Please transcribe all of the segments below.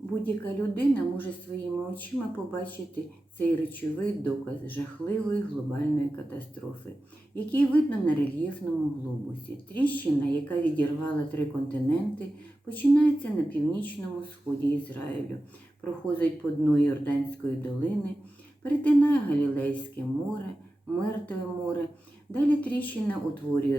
Будь-яка людина може своїми очима побачити цей речовий доказ жахливої глобальної катастрофи, який видно на рельєфному глобусі. Тріщина, яка відірвала три континенти, починається на північному сході Ізраїлю, проходить по дну Йорданської долини, перетинає Галілейське море, Мертве море. Далі тріщина утворює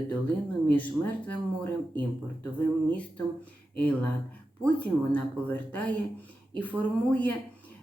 долину між Мертвим морем і портовим містом Ейлат. Потім вона повертає і формує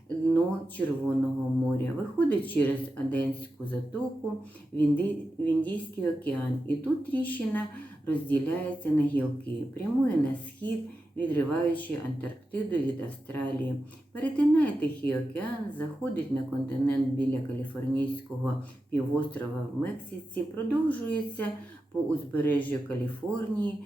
дно Червоного моря, виходить через Аденську затоку в, Індійський океан. І тут тріщина розділяється на гілки, прямує на схід, відриваючи Антарктиду від Австралії, перетинає Тихий океан, заходить на континент біля Каліфорнійського півострова в Мексиці, продовжується по узбережжю Каліфорнії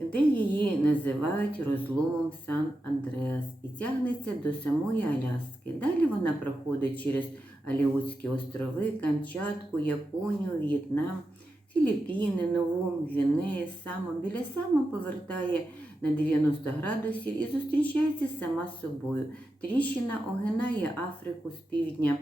де її називають розломом Сан Андреас і тягнеться до самої Аляски. Далі вона проходить через Аліутські острови, Камчатку, Японію, В'єтнам, Філіппіни, Нову Гвінею, Само. Біля Само повертає на 90 градусів і зустрічається сама з собою. Тріщина огинає Африку з півдня.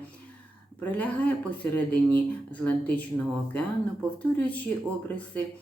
Пролягає посередині Атлантичного океану, повторюючи обриси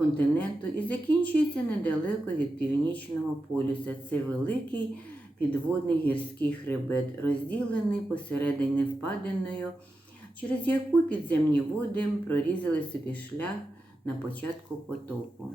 континенту і закінчується недалеко від північного полюса. Це великий підводний гірський хребет, розділений посередині впадиною, через яку підземні води прорізали собі шлях на початку потоку.